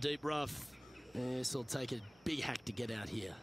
Deep rough. This will take a big hack to get out here.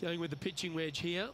Going with the pitching wedge here.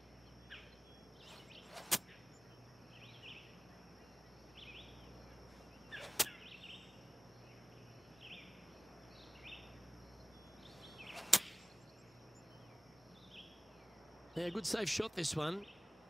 Yeah, good safe shot this one.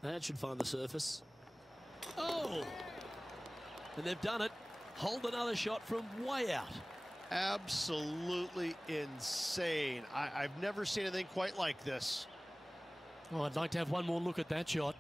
That should find the surface. Oh! And they've done it. Hold another shot from way out. Absolutely insane. I, I've never seen anything quite like this. Oh, I'd like to have one more look at that shot.